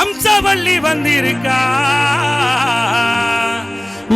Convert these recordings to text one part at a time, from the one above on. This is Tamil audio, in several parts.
அம்சவள்ளி வந்திருக்கா?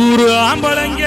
ஊரு ஆம்பளங்க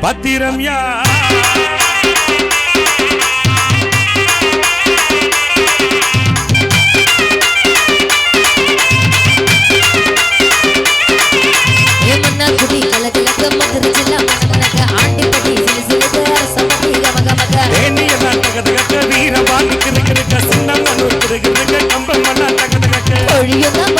பத்திரம் யார்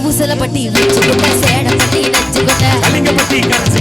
ஏ உசலப்பட்டி வச்சுக்கிட்ட சேடப்பட்டி நச்சுக்கிட்ட. கலிங்கப்பட்டி கரைச்சி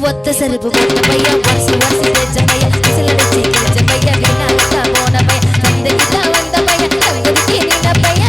ஒத்த செருப்பு போட்ட பையன் வாசி வாசி தேச்ச தேய்ச்ச விசில் விசிலடிச்சு கிழிச்ச பைய வீணாக்கா போன பைய சந்தைக்கு வந்த பைய தங்கதுக்கு நின்ன பைய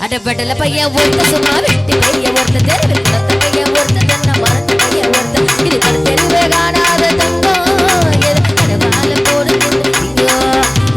அடபடல பையன் ஒருத்த சும்மா வெட்டி பைய ஒருத்த தெருவில் கிடந்த பையன் ஒருத்த தென்ன மரத்த பையன் ஒருத்த. இது கட தெருவே காணாத தங்கம் எது? கடவால போடுது ஐயோ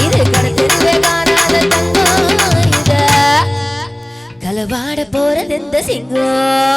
இது கட தெருவே காணாத தங்கம் இத கலவாட போறது இந்த சிங்கம்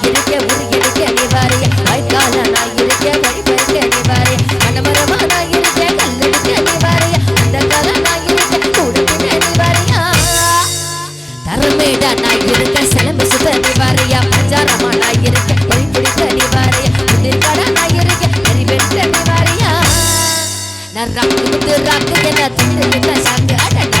রাখতে গেলে